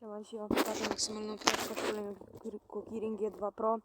Siema, dzisiaj pokażę maksymalną prędkość kolejnego Kirin G2 Pro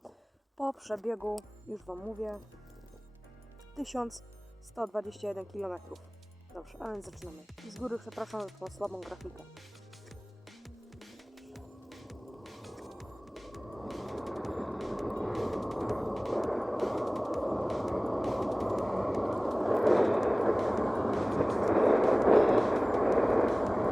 po przebiegu, już Wam mówię, 1121 km. Dobrze, a więc zaczynamy. Z góry przepraszam za tą słabą grafikę.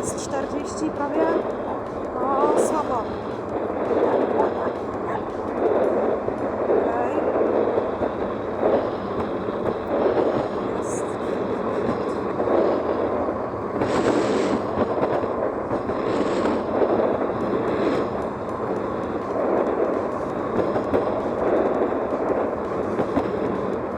Jest 40 prawie.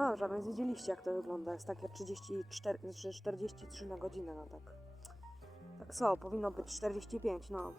No dobrze, a więc widzieliście jak to wygląda. Jest takie 34, znaczy 43 na godzinę, no tak. Tak co, powinno być 45, no.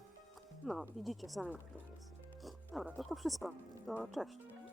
No, widzicie sami jak to jest. Dobra, to to wszystko. To cześć.